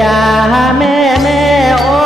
จ๋าแม่แม่โอ้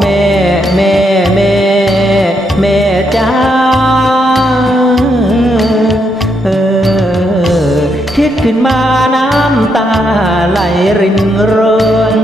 แม่แม่แม่แม่จ๋าเออคิดขึ้นมาน้ำตาไหลรินเริน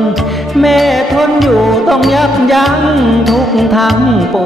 แม่ทนอยู่ต้องยับยั้งทุกทั้งป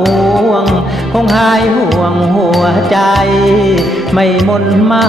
วง คงหายห่วงหัวใจ ไม่หมนมา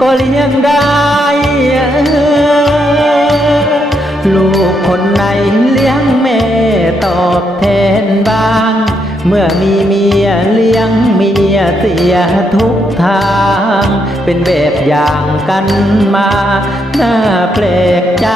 ก็เลี้ยงได้ ลูกคนไหนเลี้ยงแม่ตอบแทนบ้าง เมื่อมีเมียเลี้ยงเมียเสียทุกทาง เป็นแบบอย่างกันมาน่าแปลกใจ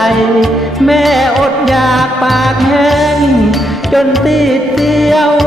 แม่อดอยากปากแห้ง จนติดเดียว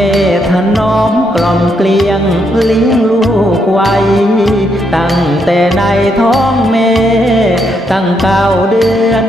แม่ถนอมกล่อมเกลียงเลี้ยงลูกไว้ ตั้งแต่ในท้องแม่ตั้งเก้าเดือน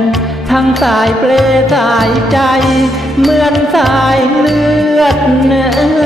ทั้งสายเปลสายใจ เหมือนสายเลือดเนื้อ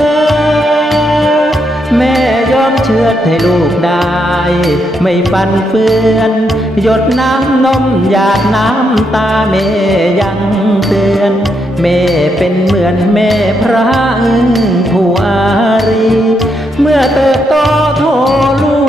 แม่ยอมเชือดให้ลูกได้ ไม่ปันเฟือน หยดน้ำนมหยาดน้ำตาแม่ยัง มือนแม่พระผู้อารี เมื่อเติบโตโทลู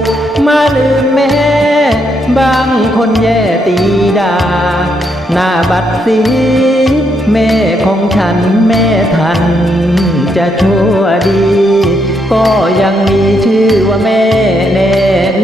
ก มาลืมแม่ บางคนแย่ตีดา หน้าบัดสีแม่ของฉันแม่ทัน จะชั่วดี ก็ยังมีชื่อว่าแม่แน่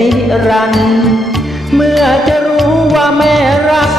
นิรัน เมื่อจะรู้ว่าแม่รัก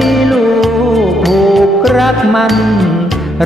มีลูกผูกรักมัน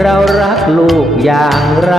เรารักลูกอย่างไร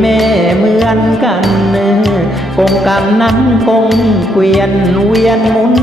แม่เหมือนกันเนอกงกรรมนั้นคงเกวียนเวียนหมุน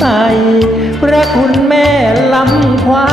ไป พระคุณแม่ล้ำคว้า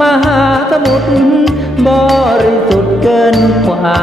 มหาสมุทรบริสุทธิ์เกินกว่า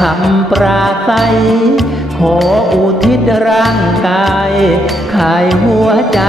คำปราศัย ขออุทิศร่างกาย ขายหัวใจ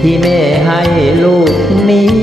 ที่แม่ให้ลูกนี้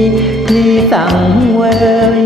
ที่สั่งเวย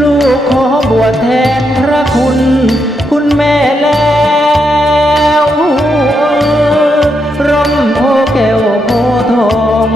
ลูกขอบวชแทนพระคุณ คุณแม่แล้วร่มโพแก้วโพทอง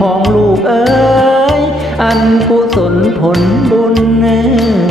ของลูกเอ๋ยอันกุศลผลบุญ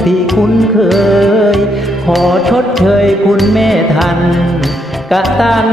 ที่คุณเคย ขอชดเชยคุณแม่ กะตัน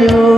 อยู่